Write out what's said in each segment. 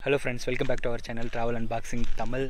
hello friends welcome back to our channel travel unboxing Tamil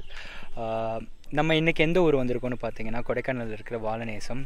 ah நம்ம இன்றைக்கி எந்த ஊர் வந்திருக்கோம்னு பார்த்தீங்கன்னா கொடைக்கானலில் இருக்கிற வாலநேசம்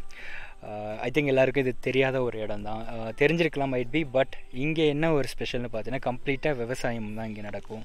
ஐ திங்க் எல்லாருக்கும் இது தெரியாத ஒரு இடம் தான் தெரிஞ்சிருக்கலாம் மைட் பி பட் இங்கே என்ன ஒரு ஸ்பெஷல்னு பார்த்தீங்கன்னா கம்ப்ளீட்டாக விவசாயம் தான் இங்கே நடக்கும்.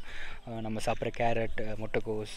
நம்ம சாப்பிட்ற கேரட் முட்டைக்கோஸ்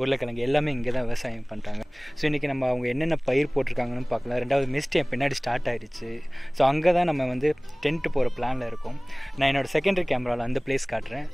உருளைக்கிழங்கு எல்லாமே இங்கே தான் விவசாயம் பண்ணுறாங்க ஸோ இன்றைக்கி நம்ம அவங்க என்னென்ன பயிர் போட்டிருக்காங்கன்னு பார்க்கலாம். ரெண்டாவது மிஸ்ட் என் பின்னாடி ஸ்டார்ட் ஆயிடுச்சு. ஸோ அங்கே தான் நம்ம வந்து டென்ட்டு போகிற பிளானில் இருக்கோம். நான் என்னோடய செகண்டரி கேமராவில் அந்த பிளேஸ் காட்டுறேன்.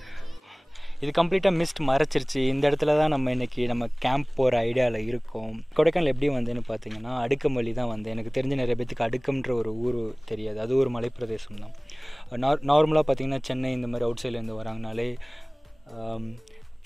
இது கம்ப்ளீட்டாக மிஸ்ட் மறைச்சிருச்சு. இந்த இடத்துல தான் நம்ம இன்றைக்கி நம்ம கேம்ப் போகிற ஐடியாவில் இருக்கோம். கொடைக்கானல் எப்படி வந்தேன்னு பார்த்தீங்கன்னா அடுக்கம் வழி தான் வந்தேன். எனக்கு தெரிஞ்ச நிறைய பேத்துக்கு அடுக்கம்ன்ற ஒரு ஊர் தெரியாது. அது ஒரு மலைப்பிரதேசம் தான். நார் நார்மலாக பார்த்தீங்கன்னா சென்னை இந்த மாதிரி அவுட் சைட்லேருந்து வராங்கனாலே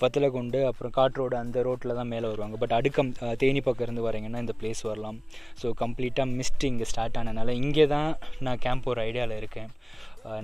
வத்தலகுண்டு அப்புறம் காட்ரோடு அந்த ரோட்டில் தான் மேலே வருவாங்க. பட் அடுக்கம் தேனி பக்கம் இருந்து வரீங்கன்னா இந்த பிளேஸ் வரலாம். ஸோ கம்ப்ளீட்டாக மிஸ்ட் இங்கே ஸ்டார்ட் ஆனதுனால இங்கே தான் நான் கேம்ப் போகிற ஐடியாவில் இருக்கேன்.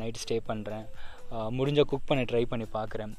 நைட்டு ஸ்டே பண்ணுறேன் முடிஞ்ச குக் பண்ண ட்ரை பண்ணி பார்க்குறேன்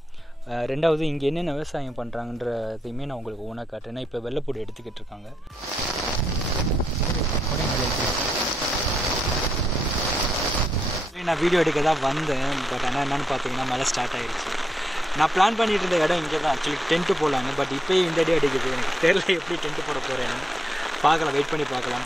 ரெண்டாவது இங்கே என்னென்ன விவசாயம் பண்ணுறாங்கன்றதையுமே நான் உங்களுக்கு ஓனாக காட்டுறேன். இப்போ வெள்ளைப்பூடி எடுத்துக்கிட்டு இருக்காங்க நான் வீடியோ எடுக்க தான் வந்தேன். பட் ஆனால் என்னென்னு பார்த்தீங்கன்னா மழை ஸ்டார்ட் ஆகிடுச்சு நான் பிளான் பண்ணிட்டு இருந்த இடம் இங்கே தான். ஆக்சுவலி டென்ட்டு போகலாங்க பட் இப்போயே இந்த அடி அடிக்குது. எனக்கு தெரியல எப்படி டென்ட்டு போட போகிறேன்னு பார்க்கலாம் வெயிட் பண்ணி பார்க்கலாம்.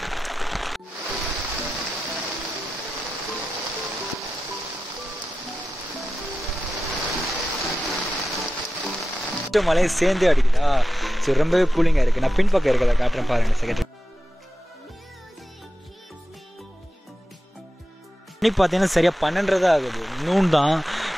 கொஞ்சம் மழையும் சேர்ந்தே அடிக்குதா? ஸோ ரொம்பவே கூலிங்காக இருக்குது நான் பின்பக்கம் இருக்கிறத காட்டுறேன் பாருங்க செகண்ட் மணி பார்த்தீங்கன்னா சரியாக பன்னெண்டு தான் ஆகுது. நூன் தான்.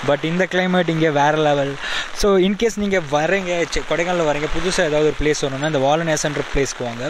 பட் இந்த கிளைமேட் இங்கே வேறு லெவல் ஸோ இன்கேஸ் நீங்கள் வரீங்க கொடைக்கானலில் கொடைக்கானல் வரீங்க புதுசாக ஏதாவது ஒரு பிளேஸ் வரணும்னா இந்த வாலநேசன்ற பிளேஸ்க்கு வாங்க.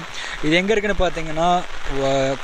இது எங்கே இருக்குன்னு பார்த்தீங்கன்னா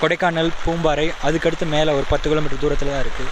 கொடைக்கானல் பூம்பாறை அதுக்கடுத்து மேலே ஒரு பத்து கிலோமீட்டர் தூரத்தில் தான் இருக்குது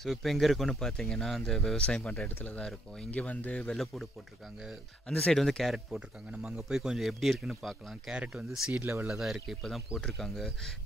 ஸோ இப்போ எங்கே இருக்குன்னு பார்த்தீங்கன்னா அந்த விவசாயம் பண்ணுற இடத்துல தான் இருக்கும். இங்கே வந்து வெள்ளைப்பூடு போட்டிருக்காங்க. அந்த சைடு வந்து கேரட் போட்டிருக்காங்க. நம்ம அங்கே போய் கொஞ்சம் எப்படி இருக்குன்னு பார்க்கலாம் கேரட் வந்து சீட் லெவலில் தான் இருக்குது இப்போ தான் போட்டிருக்காங்க.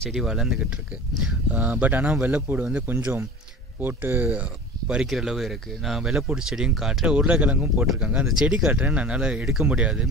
செடி வளர்ந்துக்கிட்டு இருக்கு. பட் ஆனால் வெள்ளைப்பூடு வந்து கொஞ்சம் போட்டு பறிக்கிற அளவு இருக்குது நான் வெள்ளைப்பூடு செடியும் காட்டுறேன். உருளைக்கிழங்கும் போட்டிருக்காங்க. அந்த செடி காட்டுறேன் என்னால் எடுக்க முடியாது.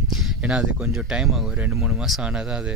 ஏன்னா அது கொஞ்சம் டைம் ஆகும். ரெண்டு மூணு மாதம் ஆனால் தான் அது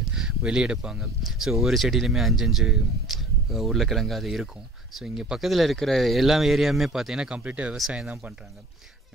வெளியெடுப்பாங்க ஸோ ஒவ்வொரு செடியிலையுமே அஞ்சஞ்சு உருளைக்கிழங்கு அது இருக்கும். ஸோ இங்கே பக்கத்தில் இருக்கிற எல்லா ஏரியாவுமே பார்த்தீங்கன்னா கம்ப்ளீட்டாக விவசாயம் தான் பண்ணுறாங்க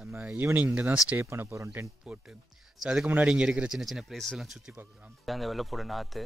நம்ம ஈவினிங் இங்கே தான் ஸ்டே பண்ண போகிறோம் டென்ட் போட்டு. ஸோ அதுக்கு முன்னாடி இங்கே இருக்கிற சின்ன சின்ன places எல்லாம் சுற்றி பார்க்கலாம். அந்த வெள்ளப்பூட நாற்று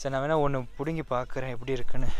சரி நான் வேணால் ஒன்று பிடுங்கி பார்க்குறேன் எப்படி இருக்குன்னு.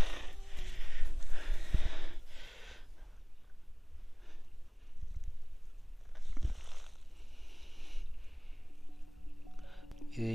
இது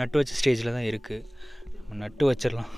நட்டு வச்ச ஸ்டேஜில் தான் இருக்குது நட்டு வச்சிடலாம்.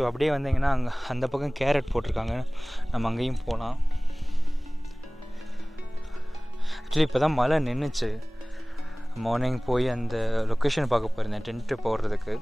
ஸோ அப்படியே வந்தீங்கன்னா அங்கே அந்த பக்கம் கேரட் போட்டிருக்காங்க. நம்ம அங்கேயும் போகலாம் ஆக்சுவலி இப்போ தான் மழை நின்றுச்சு மார்னிங் போய் அந்த லொக்கேஷன் பார்க்க போயிருந்தேன் டென்ட்டு போடுறதுக்கு.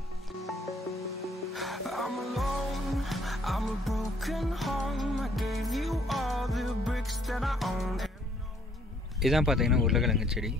இதான் பார்த்தீங்கன்னா உருளைக்கிழங்கு செடி.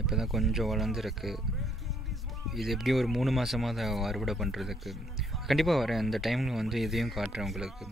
இப்போ தான் கொஞ்சம் வளர்ந்துருக்கு. இது எப்படியும் ஒரு மூணு மாதமாக தான் அறுவடை பண்ணுறதுக்கு கண்டிப்பாக வரேன் அந்த டைமில் வந்து இதையும் காட்டுறேன் உங்களுக்கு.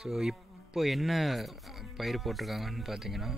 ஸோ இப்போ என்ன பயிர் போட்டிருக்காங்கன்னு பார்த்தீங்கன்னா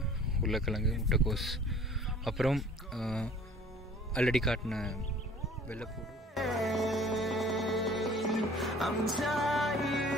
உருளைக்கிழங்கு முட்டைக்கோஸ் அப்புறம் ஆல்ரெடி காட்டின வெள்ளைப்பூடு I'm tired.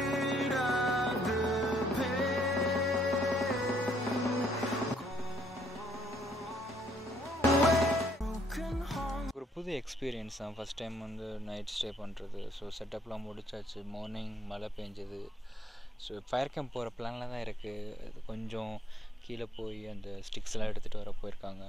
புது எக்ஸ்பீரியன்ஸ் தான். ஃபஸ்ட் டைம் வந்து நைட் ஸ்டே பண்ணுறது ஸோ செட்டப்லாம் முடிச்சாச்சு. மார்னிங் மழை பெஞ்சது. ஸோ ஃபயர் கேம்ப் போகிற பிளானில் தான் இருக்குது அது கொஞ்சம் கீழே போய் அந்த ஸ்டிக்ஸ்லாம் எடுத்துகிட்டு வர போயிருக்காங்க.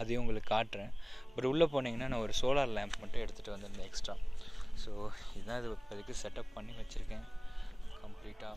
அதையும் உங்களுக்கு காட்டுறேன். பட் உள்ளே போனீங்கன்னா நான் ஒரு சோலார் லேம்ப் மட்டும் எடுத்துகிட்டு வந்திருந்தேன் எக்ஸ்ட்ரா ஸோ இதுதான் இது இப்போதைக்கு செட்டப் பண்ணி வச்சுருக்கேன். கம்ப்ளீட்டாக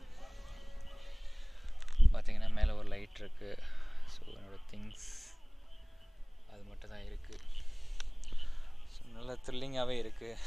பார்த்தீங்கன்னா மேலே ஒரு லைட் இருக்குது ஸோ என்னோடய திங்ஸ் அது மட்டும் தான் இருக்குது ஸோ நல்லா த்ரில்லிங்காகவே இருக்குது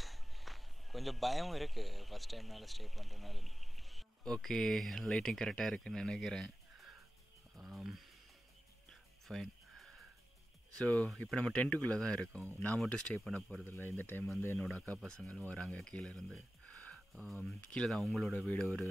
கொஞ்சம் பயமும் இருக்குது ஃபஸ்ட் டைம்னால ஸ்டே பண்ணுறதுனால ஓகே லைட்டிங் கரெக்டாக இருக்குன்னு நினைக்கிறேன். ஃபைன் ஸோ இப்போ நம்ம டென்ட்டுக்குள்ளே தான் இருக்கோம். நான் மட்டும் ஸ்டே பண்ண போகிறதில்ல இந்த டைம் வந்து என்னோடய அக்கா பசங்களும் வராங்க கீழேருந்து. Um, கீழே தான் அவங்களோட வீடு ஒரு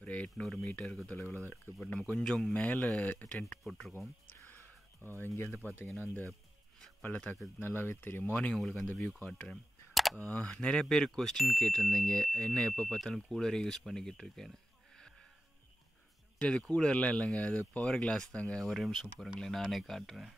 ஒரு எட்நூறு மீட்டருக்கு தொலைவில் தான் இருக்குது பட் நம்ம கொஞ்சம் மேலே டென்ட் போட்டிருக்கோம். இங்கேருந்து பார்த்தீங்கன்னா அந்த பள்ளத்தாக்கு நல்லாவே தெரியும். மார்னிங் உங்களுக்கு அந்த வியூ காட்டுறேன். நிறைய பேர் கொஸ்டின் கேட்டிருந்தீங்க. என்ன எப்போ பார்த்தாலும் கூலரே யூஸ் பண்ணிக்கிட்டு இருக்கேன்னு. இது கூலர்லாம் இல்லைங்க. அது பவர் கிளாஸ் தாங்க. ஒரு நிமிஷம் போகிறீங்களேன் நானே காட்டுறேன்.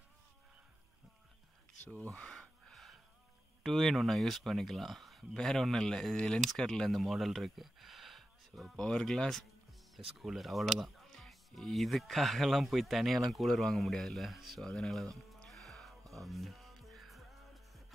ஸோ டூ இன் ஒன்று யூஸ் பண்ணிக்கலாம். வேறு ஒன்றும் இல்லை. இது லென்ஸ் கார்டில் இந்த மாடல் இருக்குது so power glass plus cooler அவ்வளோதான் இதுக்காகலாம் போய் தனியாலாம் கூலர் வாங்க முடியாதுல்ல. ஸோ அதனால தான் um,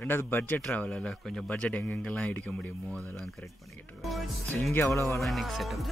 ரெண்டாவது பட்ஜெட் ட்ராவல் இல்லை. கொஞ்சம் பட்ஜெட் எங்கெங்கெல்லாம் இடிக்க முடியுமோ அதெல்லாம் கரெக்ட் பண்ணிக்கிட்டு இருக்கேன் ஸோ இங்கே அவ்வளோவாலாம் எனக்கு செட்டப்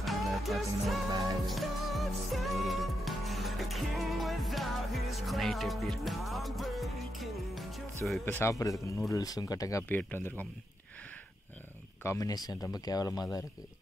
நைட் எப்படி இருக்குன்னு பார்ப்போம். ஸோ இப்போ சாப்பிட்றதுக்கு நூடுல்ஸும் கட்டங்காக போய் எடுத்து வந்திருக்கோம். Uh, காம்பினேஷன் ரொம்ப கேவலமாக தான் இருக்குது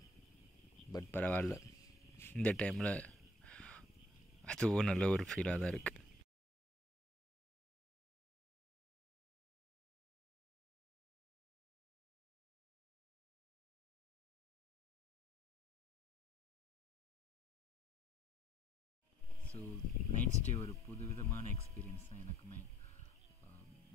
பட் பரவாயில்ல. இந்த டைமில் அதுவும் நல்ல ஒரு ஃபீலாக தான் இருக்குது ஸோ நைட் ஸ்டே ஒரு புதுவிதமான எக்ஸ்பீரியன்ஸ் தான் எனக்குமே.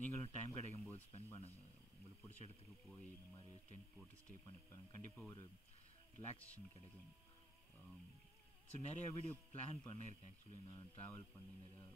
நீங்களும் டைம் கிடைக்கும் போது ஸ்பெண்ட் பண்ணுங்கள் உங்களுக்கு பிடிச்ச இடத்துக்கு போய் இந்த மாதிரி டென்ட் போட்டு ஸ்டே பண்ணி பாருங்கள் கண்டிப்பாக ஒரு ரிலாக்ஸேஷன் கிடைக்கும். ஸோ நிறைய வீடியோ பிளான் பண்ணியிருக்கேன். ஆக்சுவலி நான் ட்ராவல் பண்ணி நிறையா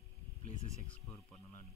பிளேசஸ் எக்ஸ்ப்ளோர் பண்ணலான்னு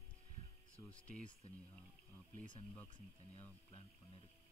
ஸோ ஸ்டேஸ் தனியாக ப்ளேஸ் அன்பாக்சிங் தனியாக பிளான் பண்ணியிருக்கேன்.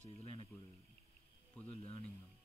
ஸோ இதெல்லாம் எனக்கு ஒரு புது லேர்னிங் தான்.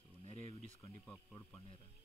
ஸோ நிறைய வீடியோஸ் கண்டிப்பாக அப்லோட் பண்ணிடுறேன்.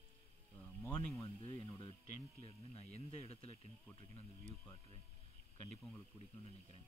Uh, மார்னிங் வந்து என்னோடய டென்ட்லேருந்து நான் எந்த இடத்துல டென்ட் போட்டிருக்கேன்னு அந்த வியூ காட்டுறேன். கண்டிப்பாக உங்களுக்கு பிடிக்கும்னு நினைக்கிறேன்.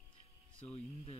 ஸோ இந்த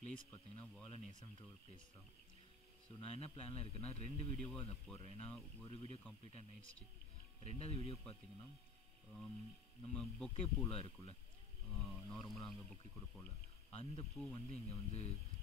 பிளேஸ் பார்த்தீங்கன்னா வாலநேசம்ன்ற ஒரு பிளேஸ் தான். ஸோ நான் என்ன பிளானில் இருக்கேன்னா ரெண்டு வீடியோவாக அதை போடுறேன். ஏன்னா வீடியோ கம்ப்ளீட்டாக நைட் ஸ்டே ரெண்டாவது வீடியோ பார்த்தீங்கன்னா நம்ம பொக்கே பூலாம் இருக்குல்ல நார்மலாக அங்கே பொக்கே கொடுப்போம்ல அந்த பூ வந்து இங்கே வந்து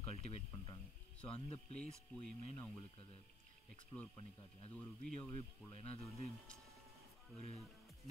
கல்டிவேட் பண்ணுறாங்க ஸோ அந்த பிளேஸ் போயுமே நான் உங்களுக்கு அதை எக்ஸ்ப்ளோர் பண்ணி காட்டுறேன். அது ஒரு வீடியோவே போகல ஏன்னா அது வந்து ஒரு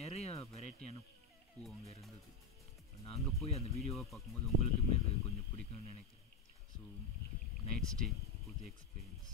நிறைய வெரைட்டியான பூ அங்கே இருந்தது. நான் அங்கே போய் அந்த வீடியோவை பார்க்கும்போது உங்களுக்குமே அது கொஞ்சம் பிடிக்கும்னு நினைக்கிறேன். ஸோ நைட் ஸ்டே புது எக்ஸ்பீரியன்ஸ்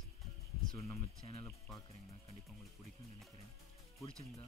ஸோ நம்ம சேனலை பார்க்குறீங்கன்னா கண்டிப்பாக உங்களுக்கு பிடிக்கும்னு நினைக்கிறேன். பிடிச்சிருந்தா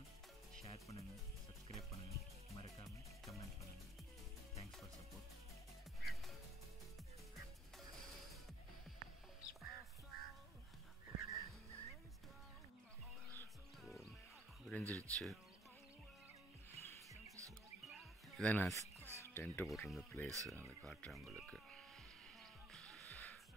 ஷேர் பண்ணுங்கள் சப்ஸ்கிரைப் பண்ணுங்கள் மறக்காமல் கமெண்ட் பண்ணுங்கள் தேங்க்ஸ் ஃபார் சப்போர்ட் விரிஞ்சிருச்சு. இதான் நான் டென்ட்டு போட்டிருந்த பிளேஸு அதை காட்டுறேன் உங்களுக்கு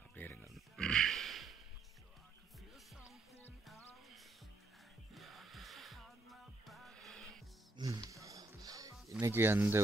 அப்படியே இருங்க. இன்னைக்கு அந்த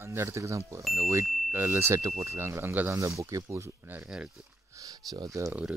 அந்த இடத்துக்கு தான் போகிறோம் அந்த ஒயிட் கலரில் செட்டு போட்டிருக்காங்களா அங்கே தான் அந்த பொக்கே பூ நிறையா இருக்குது ஸோ அதை ஒரு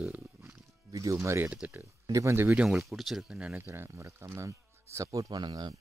வீடியோ மாதிரி எடுத்துகிட்டு கண்டிப்பாக இந்த வீடியோ உங்களுக்கு பிடிச்சிருக்குன்னு நினைக்கிறேன். மறக்காமல் சப்போர்ட் பண்ணுங்கள்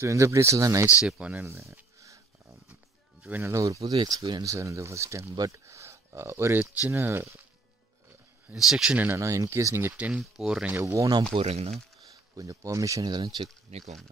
ஸோ இந்த பிளேஸில் தான் நைட் ஸ்டே பண்ணியிருந்தேன் நல்ல ஒரு புது எக்ஸ்பீரியன்ஸாக இருந்தது ஃபஸ்ட் டைம் பட் ஒரு சின்ன இன்ஸ்ட்ரக்ஷன் என்னென்னா இன்கேஸ் நீங்கள் டென்ட் போடுறீங்க ஓனாக போடுறீங்கன்னா கொஞ்சம் பெர்மிஷன் இதெல்லாம் செக் பண்ணிக்கோங்க.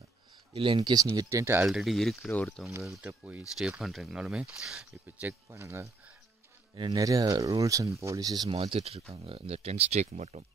இல்லை இன்கேஸ் நீங்கள் டென்ட் ஆல்ரெடி இருக்கிற ஒருத்தவங்க கிட்ட போய் ஸ்டே பண்ணுறீங்கனாலுமே இப்போ செக் பண்ணுங்கள் நிறையா ரூல்ஸ் அண்ட் பாலிசிஸ் மாற்றிட்டுருக்காங்க இந்த டென்ட் ஸ்டேக்கு மட்டும்.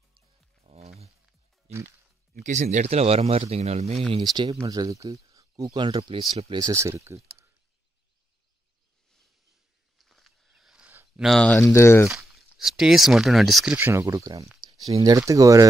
Uh, இன் இன்கேஸ் இந்த இடத்துல வர மாதிரி இருந்தீங்கனாலுமே நீங்கள் ஸ்டே பண்ணுறதுக்கு கூக்கான்ற பிளேஸில் பிளேசஸ் இருக்குது நான் அந்த ஸ்டேஸ் மட்டும் நான் டிஸ்கிரிப்ஷனில் கொடுக்குறேன். ஸோ இந்த இடத்துக்கு வர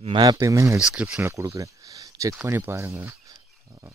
மேப்பையுமே நான் டிஸ்கிரிப்ஷனில் கொடுக்குறேன். செக் பண்ணி பாருங்கள்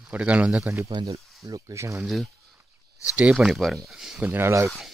கொடைக்கானல் வந்தால் கண்டிப்பாக இந்த லொக்கேஷன் வந்து ஸ்டே பண்ணி பாருங்கள் கொஞ்சம் நல்லாயிருக்கும்